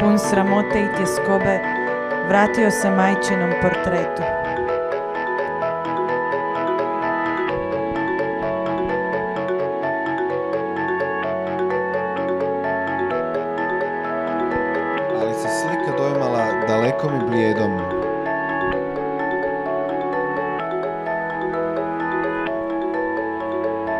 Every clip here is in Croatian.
pun sramote i tjeskobe, vratio se majčinom portretu.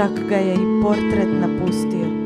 Čak ga je i portret napustio.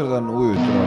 an у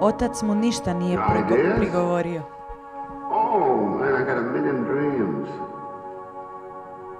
Otac mu ništa nije prigovorio. Oh, man, I got a million dreams.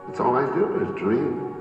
That's all I do is dream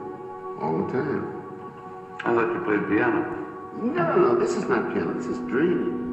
all the time. I thought you played piano. No, no, this is not piano. This is dreaming.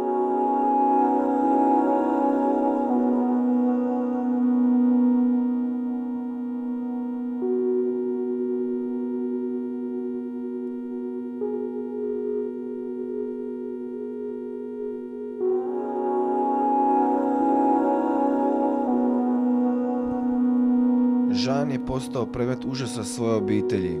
Je postao predmet užasa svoje obitelji.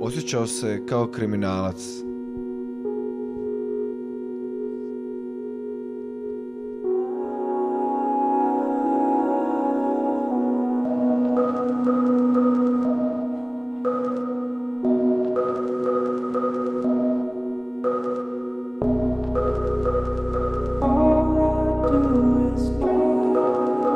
Osjećao se kao kriminalac.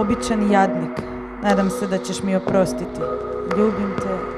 Običan jadnik. Nadam se da ćeš mi oprostiti. Ljubim te,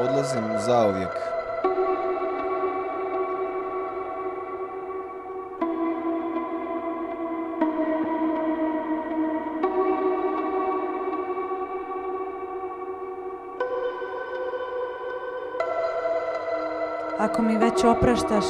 Odlazim zauvijek. Ako mi već opraštaš,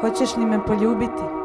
hoćeš li me poljubiti?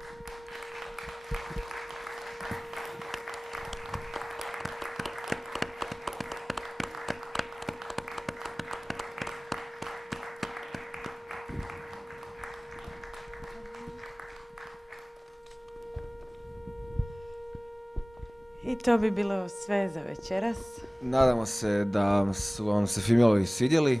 I to bi bilo sve za večeras. Nadamo se da su vam se filmovi svidjeli.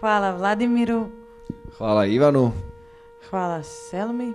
Hvala Vladimiru, Hvala Ivanu. Hvala Selmi.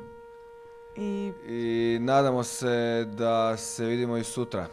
I I nadamo se da se vidimo i sutra,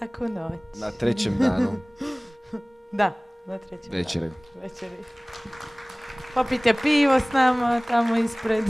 laku noć. na trećem danu Da, na trećem danu. večeri. Večeri. Popite pivo s nama tamo ispred.